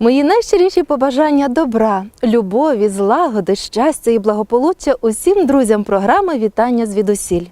Мої найщиріші побажання добра, любові, злагоди, щастя і благополуччя усім друзям програми Вітання звідусіль.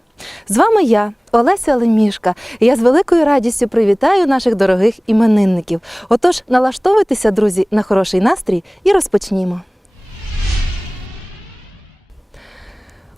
З вами я, Олеся Лемішка, і я з великою радістю привітаю наших дорогих іменинників. Отож, налаштовуйтеся, друзі, на хороший настрій і розпочнімо.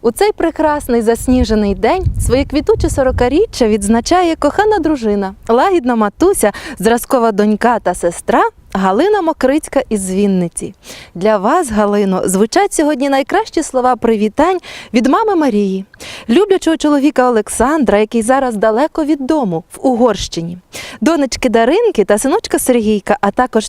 У цей прекрасний засніжений день своє квітуче сорокаріччя відзначає кохана дружина, лагідна матуся, зразкова донька та сестра Галина Мокрицька із Вінниці. Для вас, Галино, звучать сьогодні найкращі слова привітань від мами Марії, люблячого чоловіка Олександра, який зараз далеко від дому в Угорщині, донечки Даринки та синочка Сергійка, а також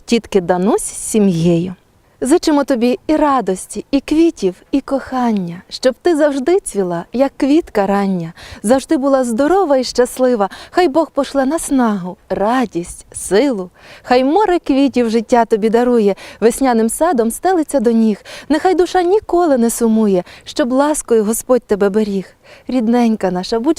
тітки Данусь з сім'єю. Зичимо тобі і радості, і квітів, і кохання, щоб ти завжди цвіла, як квітка рання, завжди була здорова і щаслива. Хай Бог пошле наснагу, радість, силу. Хай море квітів життя тобі дарує, весняним садом стелиться до ніг. Нехай душа ніколи не сумує, щоб ласкою Господь тебе беріг. Рідненька наша, будь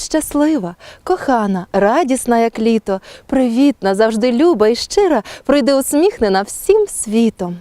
щаслива, кохана, радісна, як літо, привітна, завжди люба і щира, пройди усміхнена всім світом.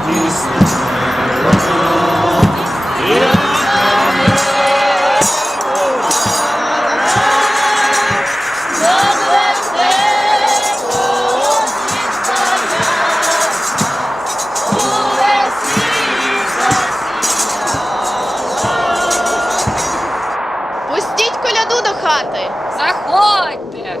Хати. Заходьте!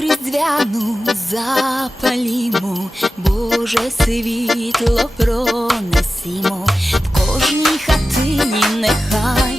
Різдвяну запалімо, Боже світло пронесімо, в кожній хатині нехай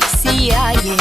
hikaye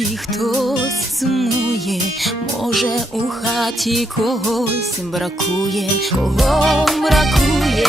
хаті хтось сумує, може, у хаті когось бракує, кого бракує,